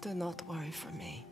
Do not worry for me.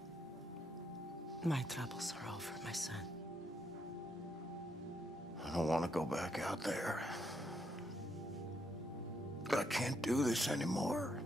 My troubles are over, my son. I don't want to go back out there. I can't do this anymore.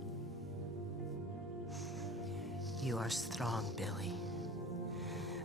You are strong, Billy.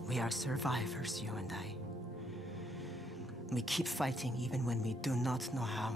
We are survivors, you and I. We keep fighting even when we do not know how.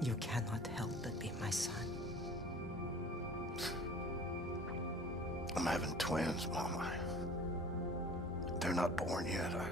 You cannot help but be my son. I'm having twins, Mama. They're not born yet. I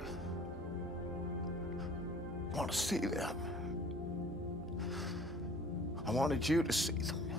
want to see them. I wanted you to see them.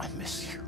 I miss you.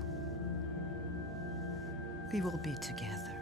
We will be together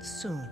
soon.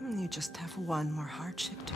You just have one more hardship to.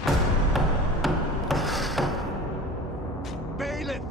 Bailiff!